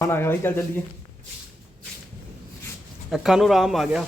ਖਾਣਾ ਆ ਗਿਆ ਚੱਲ ਚੱਲੀਏ। ਅੱਖਾਂ ਨੂੰ ਆਰਾਮ ਆ ਗਿਆ।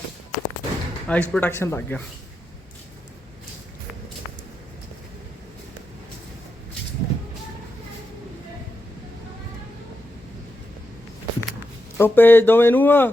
ਆਈਸ ਪ੍ਰੋਟੈਕਸ਼ਨ ਲੱਗ ਗਿਆ। ਉਹ ਭੇਜ ਦੋ ਇਹਨੂੰ ਆ।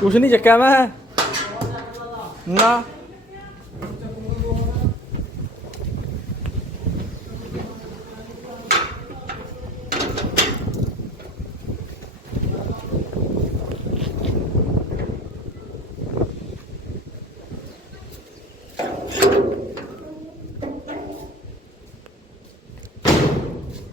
ਕੁਛ ਨਹੀਂ ਚੱਕਿਆ ਮੈਂ। ਨਾ।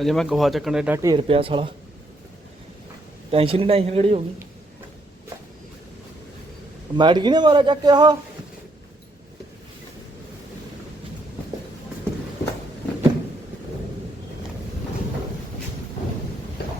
ਅਜੇ ਮੈਂ ਗੋਹਾ ਚੱਕਣ ਦਾ ਏਡਾ ਢੇਰ ਪਿਆ ਸਾਲਾ। ਟੈਨਸ਼ਨ ਹੀ ਟੈਨਸ਼ਨ ਕਿਹੜੀ ਹੋ ਗਈ ਮੈਟ ਕਿਨੇ ਮਾਰਾ ਚੱਕ ਕੇ ਆਹ?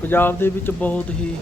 ਪੰਜਾਬ ਦੇ ਵਿੱਚ ਬਹੁਤ ਹੀ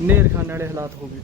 ਨੇਰ ਖਾਨੇ ਵਾਲੇ ਹਾਲਾਤ ਹੋ ਗਏ।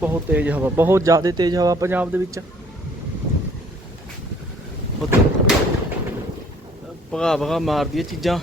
ਬਹੁਤ ਤੇਜ਼ ਹਵਾ, ਬਹੁਤ ਜ਼ਿਆਦਾ ਤੇਜ਼ ਹਵਾ ਪੰਜਾਬ ਦੇ ਵਿੱਚ। ਭਗਾ ਭਗਾ ਮਾਰਦੀ ਇਹ ਚੀਜ਼ਾਂ।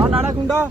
ਆ ਨਾੜਾ ਗੁੰਡਾ।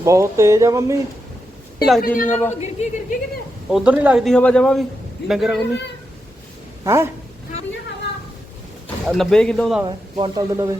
ਬਹੁਤ ਤੇਜ਼ ਆ ਮੰਮੀ। ਲੱਗਦੀ ਨਹੀਂ ਹਵਾ? ਗਿਰ ਗਈ ਗਿਰ ਗਈ ਕਿਤੇ ਉਧਰ ਨਹੀਂ ਲੱਗਦੀ ਹਵਾ ਜਮਾ ਵੀ ਡੰਗਰਾਂ ਕੋਲ ਨਹੀਂ ਹੈ? ਖਾਦੀਆਂ ਹਵਾ 90 ਕਿਲੋ ਦਾ ਵਾ ਕੁਆਂਟਲ ਦੇ ਲਵੇ।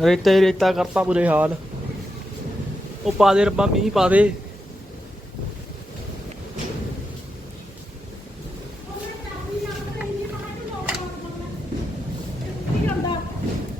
ਰੇਤਾ ਹੀ ਰੇਤਾ ਕਰਤਾ ਬੁਰੇ ਹਾਲ। ਉਹ ਪਾ ਦੇ ਰੱਬਾ ਮੀਂਹ ਪਾ ਦੇ।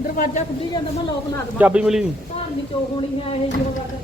ਦਰਵਾਜ਼ਾ ਖੁੱਲੀ ਜਾਂਦਾ ਮੈਂ ਲੋਕ ਲਾ ਦਵਾਂ। ਚਾਬੀ ਮਿਲੀ ਨਹੀਂ ਧਾਰ ਨਹੀਂ ਚੋ ਹੋਣੀ ਹੈ ਇਹ ਖਬਰ ਦਵੇਗਾ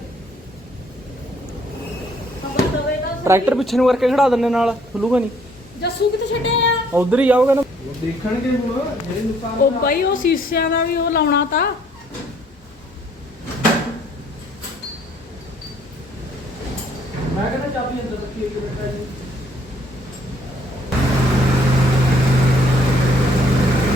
ਟਰੈਕਟਰ ਪਿੱਛੇ ਨੂੰ ਕਰਕੇ ਖੜਾ ਦਿੰਨੇ ਨਾਲ ਖੁੱਲੂਗਾ ਨਹੀਂ। ਜੱਸੂ ਕਿਤੇ ਛੱਡਿਆ ਆ? ਉਧਰ ਹੀ ਆਊਗਾ ਨਾ। ਦੇਖਣਗੇ ਹੁਣ ਜਿਹੜੇ ਨੁਕਸਾਨ ਉਹ ਬਾਈ ਉਹ ਸੀਸਿਆਂ ਦਾ ਵੀ ਉਹ ਲਾਉਣਾ ਤਾਂ। ਮੈਂ ਕਹਿੰਦਾ ਚਾਬੀ ਅੰਦਰ ਰੱਖੀ ਇੱਕ ਮਿੰਟ ਜੀ।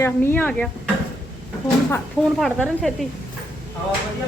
ਗਿਆ ਮੀਂਹ ਆ ਗਿਆ। ਫੋਨ ਫੋਨ ਫੜਦਾ ਰਹਿ ਛੇਤੀ। ਵਧੀਆ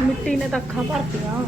ਮਿੱਟੀ ਨੇ ਤਾਂ ਅੱਖਾਂ ਭਰਤੀਆਂ।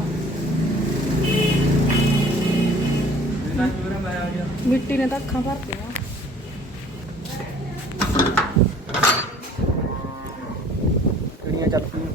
ਜਿੰਨਾ ਜੋਰ ਮੈਂ ਆ ਗਿਆ। ਮਿੱਟੀ ਨੇ ਤਾਂ ਅੱਖਾਂ ਭਰਤੀਆਂ। ਕਿਹੜੀਆਂ ਚੱਲ ਪਈਆਂ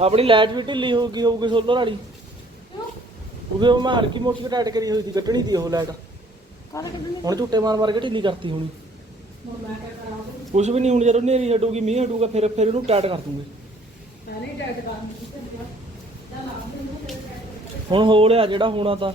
ਆਪਣੀ ਲਾਈਟ ਵੀ ਢਿੱਲੀ ਹੋ ਗਈ ਹੋਊਗੀ ਸੋਲਰ ਵਾਲੀ। ਉਹਦੇ ਉਹ ਮੈਂ ਹਲਕੀ ਮੋਟੀ ਟਾਈਟ ਕਰੀ ਹੋਈ ਸੀ ਕੱਟਣੀ ਸੀ ਉਹ ਲਾਈਟ। ਕੱਢਣੀ ਹੁਣ ਝੂਟੇ ਮਾਰ ਮਾਰ ਕੇ ਢਿੱਲੀ ਕਰਤੀ ਹੋਣੀ। ਹੁਣ ਮੈਂ ਕਿਆ ਕਰਾਂ ਕੁਝ ਵੀ ਨਹੀਂ ਹੁਣ ਜਦੋਂ ਨੇਰੀ ਹਟੂਗੀ ਮੀਂਹ ਹਟੂਗਾ ਫਿਰ ਫਿਰ ਇਹਨੂੰ ਟਾਈਟ ਕਰ ਦੂੰਗੇ। ਪਹਿਲੇ ਹੀ ਤੇ ਹੁਣ ਹੋ ਲਿਆ ਜਿਹੜਾ ਹੋਣਾ ਤਾਂ।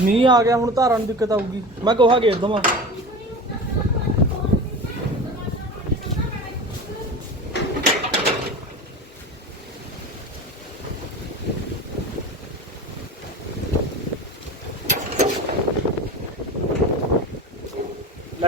ਮੀਂਹ ਆ ਗਿਆ ਹੁਣ ਧਾਰਾਂ ਨੂੰ ਦਿੱਕਤ ਆਊਗੀ। ਮੈਂ ਗੋਹਾ ਘੇਰ ਦਵਾਂ।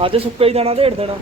ਅੱਜ ਸੁੱਕਾ ਹੀ ਦਾਣਾ ਢੇੜ ਦੇਣਾ।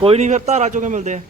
ਕੋਈ ਨਹੀਂ ਫਿਰ ਧਾਰਾ ਚੋਂ ਕੇ ਮਿਲਦੇ ਆ।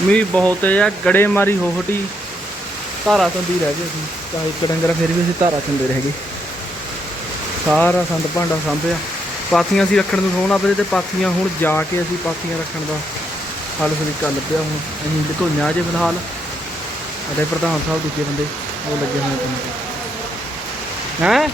ਮੀਂਹ ਬਹੁਤ ਹੈ ਗੜੇ ਮਾਰੀ ਹੋ ਧਾਰਾ ਚੰਦੀ ਰਹਿ ਗਏ ਅਸੀਂ, ਚਾਹੇ ਇੱਕ ਡੰਗਰ ਫਿਰ ਵੀ ਅਸੀਂ ਧਾਰਾ ਚੰਦੇ ਰਹਿ ਗਏ। ਸਾਰਾ ਸੰਦ ਭਾਂਡਾ ਸਾਂਭਿਆ। ਪਾਥੀਆਂ ਅਸੀਂ ਰੱਖਣ ਨੂੰ ਸੋਹਣਾ ਪਏ ਤੇ ਪਾਥੀਆਂ ਹੁਣ ਜਾ ਕੇ ਅਸੀਂ ਪਾਥੀਆਂ ਰੱਖਣ ਦਾ ਹੱਲ ਸਲੀਕਾ ਲੱਭਿਆ ਹੁਣ। ਅਸੀਂ ਲੁਕੋਈਆਂ ਜੇ ਫਿਲਹਾਲ। ਅਤੇ ਪ੍ਰਧਾਨ ਸਾਹਿਬ ਦੂਜੇ ਬੰਦੇ, ਉਹ ਲੱਗੇ ਹੋਏ ਕੰਮ ਹੈ?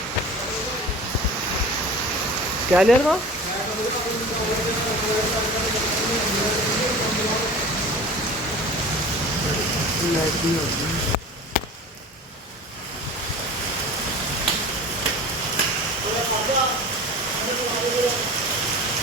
ਗਈ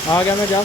ਆ ਗਿਆ ਮੈਂ ਜਾ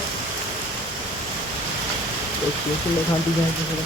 ਦੇਖੀਏ ਕਿੰਨੇ ਖਾਂਦੀ ਜਾਏਗੀ ਫਿਰ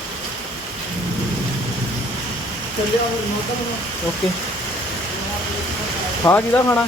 ਚੱਲਿਆ ਹੋਰ ਨੋਟਾ ਓਕੇ ਖਾ ਕਿਹਦਾ ਖਾਣਾ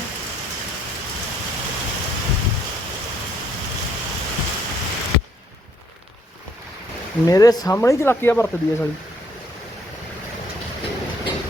ਮੇਰੇ ਸਾਹਮਣੇ ਹੀ ਚਲਾਕੀਆਂ ਵਰਤਦੀ ਹੈ ਸਾਲੀ।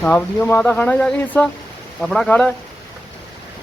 ਆਪਦੀਆਂ ਮਾਂ ਦਾ ਖਾਣਾ ਜਾ ਕੇ ਹਿੱਸਾ, ਆਪਣਾ ਖਾੜਾ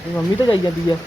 ਮੰਮੀ ਤਾਂ ਜਾਈ ਜਾਂਦੀ ਹੈ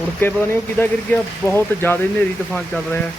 ਉੜ ਕੇ ਪਤਾ ਨਹੀਂ ਉਹ ਕਿੱਦਾਂ ਗਿਰ ਗਿਆ, ਬਹੁਤ ਜ਼ਿਆਦਾ ਹਨੇਰੀ ਤੂਫਾਨ ਚੱਲ ਰਿਹਾ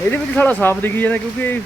ਇਹਦੇ ਵਿੱਚ ਸਾਲਾ ਸਾਫ਼ ਦਿਖੀ ਜਾਂਦਾ ਕਿਉਂਕਿ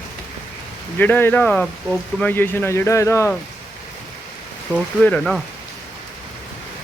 ਜਿਹੜਾ ਇਹਦਾ ਆਪਟੀਮਾਈਜੇਸ਼ਨ ਹੈ ਜਿਹੜਾ ਇਹਦਾ ਸੌਫਟਵੇਅਰ ਹੈ ਨਾ,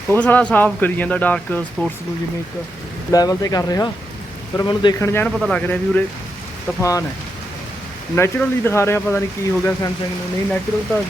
ਉਹ ਸਾਲਾ ਸਾਫ਼ ਕਰੀ ਜਾਂਦਾ ਡਾਰਕ ਸਪੋਰਟਸ ਨੂੰ ਜਿਵੇਂ ਇੱਕ ਲੈਵਲ ਤੇ ਕਰ ਰਿਹਾ। ਪਰ ਮੈਨੂੰ ਦੇਖਣ ਜਾਣ ਪਤਾ ਲੱਗ ਰਿਹਾ ਵੀ ਉਰੇ ਤੂਫਾਨ ਹੈ। ਨੈਚੁਰਲੀ ਦਿਖਾ ਰਿਹਾ ਪਤਾ ਨਹੀਂ ਕੀ ਹੋ ਗਿਆ ਸੈਮਸੰਗ ਨੂੰ। ਨਹੀਂ ਨੈਚੁਰਲ ਤਾਂ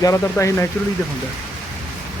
ਜ਼ਿਆਦਾਤਰ ਤਾਂ ਇਹ ਨੈਚੁਰਲੀ ਦਿਖਾਉਂਦਾ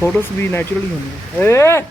ਫੋਟੋਸ ਵੀ ਨੈਚੁਰਲੀ ਹੁੰਦੀਆਂ ਏ!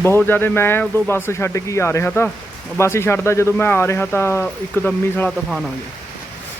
ਬਹੁਤ ਜ਼ਿਆਦਾ ਮੈਂ ਉਦੋਂ ਬੱਸ ਛੱਡ ਕੇ ਆ ਰਿਹਾ ਤਾਂ। ਬੱਸ ਹੀ ਛੱਡਦਾ ਜਦੋਂ ਮੈਂ ਆ ਰਿਹਾ ਤਾਂ ਇੱਕਦਮ ਹੀ ਸਾਲਾ ਤੂਫਾਨ ਆ ਗਿਆ।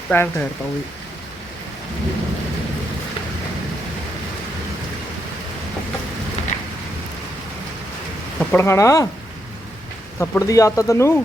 ਪੈਰ ਠਹਿਰਤਾ ਉਹ ਥੱਪੜ ਖਾਣਾ? ਥੱਪੜ ਦੀ ਆਦਤ ਆ ਤੈਨੂੰ?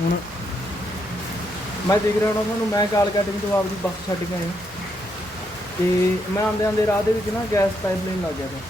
ਹੁਣ ਮੈਂ ਦੇਖ ਰਿਹਾ ਹਾਂ ਤੁਹਾਨੂੰ, ਮੈਂ ਕਾਲ ਅਕੈਡਮੀ ਤੋਂ ਆਪਦੀ ਬੱਸ ਛੱਡ ਕੇ ਆਇਆ। ਤੇ ਮੈਂ ਆਂਦੇ ਆਂਦੇ ਰਾਹ ਦੇ ਵਿੱਚ ਨਾ ਗੈਸ ਪਾਈਪਲਾਈਨ ਲੱਗ ਗਿਆ ਸੀ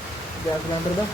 ਗੈਸ ਸਿਲੰਡਰ ਦਾ।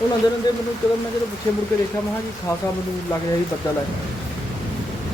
ਉਹ ਲੰਦੇ ਲੰਦੇ ਮੈਨੂੰ ਕਦਮ ਮੈਂ ਜਦੋਂ ਪਿੱਛੇ ਮੁੜ ਕੇ ਦੇਖਿਆ, ਮੈਂ ਕਿਹਾ ਜੀ ਖਾਸਾ ਮੈਨੂੰ ਲੱਗ ਰਿਹਾ ਵੀ ਬੱਦਲ ਹੈ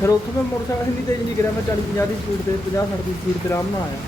ਫਿਰ ਉੱਥੋਂ ਮੈਂ ਮੋਟਰਸਾਈਕਲ ਇੰਨੀ ਤੇਜ਼ ਨਹੀਂ ਕਰਿਆ, ਮੈਂ 40 50 ਦੀ ਸਪੀਡ ਤੇ 50 60 ਦੀ ਸਪੀਡ ਤੇ ਆਰਾਮ ਨਾਲ ਆਇਆ।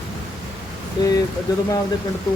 ਤੇ ਜਦੋਂ ਮੈਂ ਆਪਦੇ ਪਿੰਡ ਤੋਂ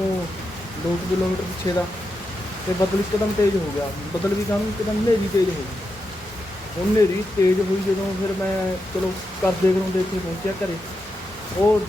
2 ਕਿਲੋਮੀਟਰ ਪਿੱਛੇ ਦਾ, ਤੇ ਬਦਲ ਇੱਕਦਮ ਤੇਜ਼ ਹੋ ਗਿਆ। ਬਦਲ ਵੀ ਕਾਹਨੂੰ ਇੱਕਦਮ ਹਨੇਰੀ ਤੇਜ਼ ਹੋ ਗਈ। ਉਹ ਹਨੇਰੀ ਤੇਜ਼ ਹੋਈ ਜਦੋਂ ਫਿਰ ਮੈਂ ਚਲੋ ਕਰਦੇ ਕਰਾਉਂਦੇ ਇੱਥੇ ਪਹੁੰਚਿਆ ਘਰੇ। ਉਹ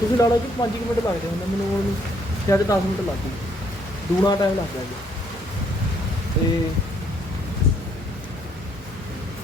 ਤੁਸੀਂ ਲਾ ਲਓ ਕਿ 5 ਮਿੰਟ ਲੱਗਦੇ ਹੁੰਦੇ। ਮੈਨੂੰ ਉਹ ਸ਼ਾਇਦ 10 ਮਿੰਟ ਲੱਗ ਗਏ। ਦੂਣਾ ਟਾਈਮ ਲੱਗ ਗਿਆ ਜੀ। ਤੇ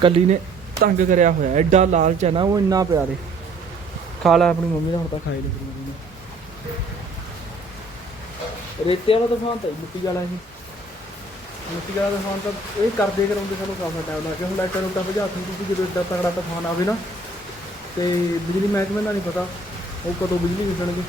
ਕੱਲੀ ਨੇ ਤੰਗ ਕਰਿਆ ਹੋਇਆ। ਐਡਾ ਲਾਲਚ ਹੈ ਨਾ, ਉਹ ਇੰਨਾ ਪਿਆਰੇ। ਖਾ ਲੈ ਆਪਣੀ ਮੰਮੀ ਦਾ, ਹੁਣ ਤਾਂ ਖਾਈ ਲੈ ਆਪਣੀ ਰੇਤੇ ਵਾਲਾ ਤੂਫਾਨ ਤਾਂ ਮਿੱਟੀ ਵਾਲਾ ਇਹ ਮਿੱਟੀ ਵਾਲਾ ਤੂਫਾਨ ਤਾਂ ਇਹ ਕਰਦੇ ਕਰਾਉਂਦੇ ਸਾਨੂੰ ਕਾਫੀ ਟਾਈਮ ਲੱਗ ਗਿਆ। ਹੁਣ ਲਾਈਟਾਂ ਰੋਟਾਂ ਭਜਾਤੀ ਕਿਉਂਕਿ ਜਦੋਂ ਏਡਾ ਤਗੜਾ ਤੂਫਾਨ ਆਵੇ ਨਾ, ਤੇ ਬਿਜਲੀ ਮਹਿਕਮੇ ਦਾ ਨਹੀਂ ਪਤਾ, ਉਹ ਕਦੋਂ ਬਿਜਲੀ ਵਿਕਣਗੇ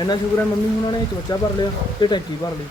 ਇੰਨਾ ਸ਼ੁਕਰ ਹੈ ਮੰਮੀ ਉਹਨਾਂ ਨੇ ਚਮਚਾ ਭਰ ਲਿਆ ਤੇ ਟੈਂਕੀ ਭਰ ਲਈ।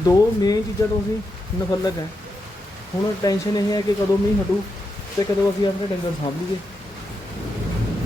ਦੋ ਮੇਨ ਚੀਜ਼ਾਂ ਤੋਂ ਅਸੀਂ ਨਫਲਕ ਹੈ। ਹੁਣ ਟੈਨਸ਼ਨ ਇਹ ਹੈ ਕਿ ਕਦੋਂ ਮੀਂਹ ਹਟੂ ਤੇ ਕਦੋਂ ਅਸੀਂ ਆਪਣੇ ਡੰਗਰ ਸਾਂਭ ਲਈਏ।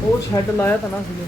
ਉਹ ਸ਼ੈੱਡ ਲਾਇਆ ਤਾਂ ਨਾ ਅਸੀਂ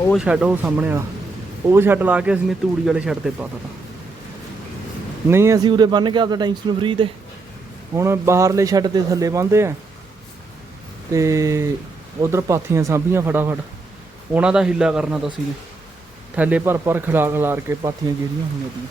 ਉਹ ਸ਼ੈੱਡ ਉਹ ਸਾਹਮਣੇ ਵਾਲਾ ਉਹ ਸ਼ੈੱਡ ਲਾ ਕੇ ਅਸੀਂ ਨੇ ਤੂੜੀ ਵਾਲੇ ਸ਼ੈੱਡ ਤੇ ਪਾਤਾ ਤਾ। ਨਹੀਂ, ਅਸੀਂ ਉਰੇ ਬੰਨ ਕੇ ਆਪਦਾ ਟੈਂਸ਼ਨ ਫਰੀ ਤੇ। ਹੁਣ ਬਾਹਰਲੇ ਸ਼ੈੱਡ ਤੇ ਥੱਲੇ ਬੰਨਦੇ ਆ। ਤੇ ਉਧਰ ਪਾਥੀਆਂ ਸਾਂਭੀਆਂ ਫਟਾਫਟ। ਉਹਨਾਂ ਦਾ ਹਿੱਲਾ ਕਰਨਾ ਤਾਂ ਸੀ ਥੱਲੇ ਭਰ ਭਰ ਖਿਲਾ ਖਲਾਰ ਕੇ ਪਾਥੀਆਂ ਜਿਹੜੀਆਂ ਹੋਈਆਂ ਦੀਆਂ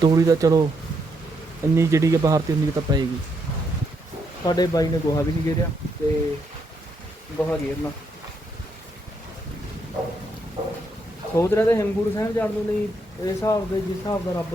ਤੂੜੀ ਦਾ ਚਲੋ, ਇੰਨੀ ਜਿਹੜੀ ਕਿ ਬਾਹਰ ਤੇ ਉਨੀ ਕੁ ਤਾਂ ਪਏਗੀ। ਸਾਡੇ ਬਾਈ ਨੇ ਗੋਹਾ ਵੀ ਨਹੀਂ ਗੇਰਿਆ ਤੇ ਗੋਹਾ ਗੇਰਨਾ। ਸੋਚ ਰਹੇ ਤੇ ਹਿਮਗੁਰੂ ਸਾਹਿਬ ਜਾਣ ਨੂੰ ਨਹੀਂ ਇਸ ਹਿਸਾਬ ਦੇ ਜਿਸ ਹਿਸਾਬ ਦਾ ਰੱਬ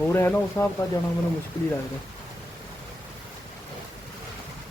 ਹੋ ਰਿਹਾ ਨਾ, ਉਸ ਹਿਸਾਬ ਦਾ ਜਾਣਾ ਮੈਨੂੰ ਮੁਸ਼ਕਿਲ ਹੀ ਲੱਗਦਾ।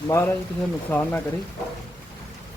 ਮਹਾਰਾਜ ਕਿਸੇ ਨੂੰ ਨੁਕਸਾਨ ਨਾ ਕਰੇ,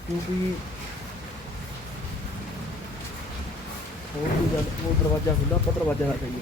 ਕਿਉਂਕਿ ਹੋਰ ਵੀ ਗੱਲ, ਉਹ ਦਰਵਾਜ਼ਾ ਖੁੱਲਾ ਆਪਾਂ ਦਰਵਾਜ਼ਾ ਲਾ ਕਰੀਏ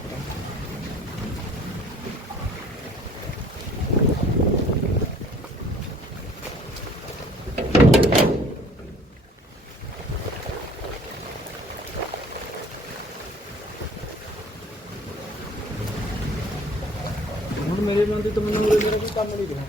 ਮਨ ਤੇ ਮੈਨੂੰ ਮੇਰਾ ਕੋਈ ਕੰਮ ਨਹੀਂ ਰਿਹਾ।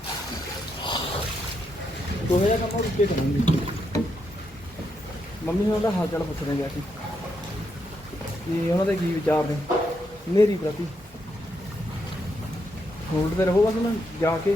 ਦੋ ਹਜ਼ਾਰ ਕੰਮ ਰੁਕੇ ਕਰਾਂਗੇ? ਮੰਮੀ ਉਹਨਾਂ ਦਾ ਹਾਲ ਚਾਲ ਪੁੱਛਣੇ ਗਿਆ ਸੀ ਕਿ ਉਹਨਾਂ ਦੇ ਕੀ ਵਿਚਾਰ ਨੇ? ਮੇਰੀ ਪ੍ਰਤੀ। ਹੋਲਡ ਤੇ ਰਹੋ ਬਸ ਮੈਂ ਜਾ ਕੇ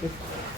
ਤੇ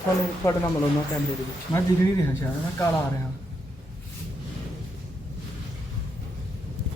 ਤੁਹਾਨੂੰ ਤੁਹਾਡੇ ਨਾਲ ਮਿਲਾਉਣਾ ਕੈਮਰੇ ਦੇ ਵਿੱਚ। ਮੈਂ ਦਿਖ ਨਹੀਂ ਰਿਹਾ ਸ਼ਾਇਦ ਮੈਂ ਕਾਲਾ ਆ ਰਿਹਾ।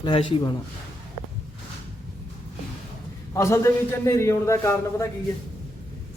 ਫਲੈਸ਼ ਹੀ ਬਣਾ ਅਸਲ ਦੇ ਵਿੱਚ ਹਨੇਰੀ ਆਉਣ ਦਾ ਕਾਰਨ ਪਤਾ ਕੀ ਹੈ?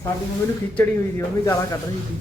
ਸਾਡੀ ਮੰਮੀ ਨੂੰ ਖਿਚੜੀ ਹੋਈ ਸੀ ਮੰਮੀ ਗਾਲਾਂ ਕੱਢ ਰਹੀ ਸੀ।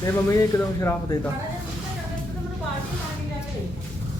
ਤੇ ਮੰਮੀ ਨੇ ਇੱਕਦਮ ਸ਼ਰਾਪ ਦੇਤਾ।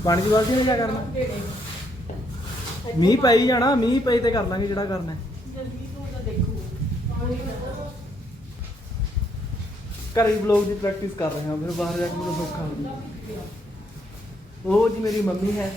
ਪਾਣੀ ਦੀ ਬਾਲਟੀ ਨੇ ਕੀ ਕਰਨਾ? ਮੀਂਹ ਪਈ ਜਾਣਾ, ਮੀਂਹ ਪਈ ਤੇ ਕਰ ਲਾਂਗੇ ਜਿਹੜਾ ਕਰਨਾ ਘਰੇ ਬਲੌਗ ਦੀ ਪ੍ਰੈਕਟਿਸ ਕਰ ਰਹੇ ਹਾਂ, ਫਿਰ ਬਾਹਰ ਜਾ ਕੇ ਮੈਨੂੰ ਸੌਖਾ ਹੋ ਉਹ ਜੀ ਮੇਰੀ ਮੰਮੀ ਹੈ।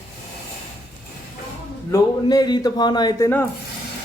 ਲੋ ਨੇਰੀ ਤੂਫਾਨ ਆਏ ਤੇ ਨਾ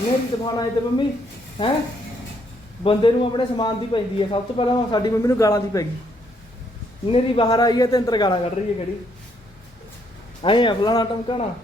ਨੇਰੀ ਤੂਫਾਨ ਆਏ ਮੰਮੀ, ਹੈ? ਬੰਦੇ ਨੂੰ ਆਪਣੇ ਸਮਾਨ ਦੀ ਪੈਂਦੀ ਹੈ ਸਭ ਤੋਂ ਪਹਿਲਾਂ ਸਾਡੀ ਮੰਮੀ ਨੂੰ ਗਾਲਾਂ ਦੀ ਪੈ ਗਈ। ਨੇਰੀ ਬਾਹਰ ਆਈ ਹੈ ਤੇ ਅੰਦਰ ਗਾਲਾਂ ਕੱਢ ਰਹੀ ਹੈ ਕਿਹੜੀ ਆਏ ਆ, ਫਲਾਣਾ ਟਮਕਾਣਾ।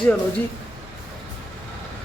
ਚਲੋ ਜੀ।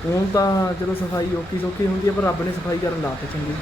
ਹੁਣ ਤਾਂ ਚਲੋ ਸਫ਼ਾਈ ਔਖੀ ਸੌਖੀ ਹੁੰਦੀ ਹੈ ਪਰ ਰੱਬ ਨੇ ਸਫ਼ਾਈ ਕਰਨ ਲਾ ਚੰਗੀ।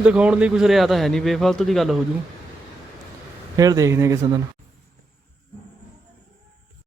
ਦਿਖਾਉਣ ਲਈ ਕੁਝ ਰਿਹਾ ਤਾਂ ਹੈ ਨਹੀਂ, ਬੇਫਾਲਤੂ ਦੀ ਗੱਲ ਹੋ ਜੂ। ਫੇਰ ਦੇਖਦੇ ਹਾਂ ਕਿਸੇ ਦਿਨ।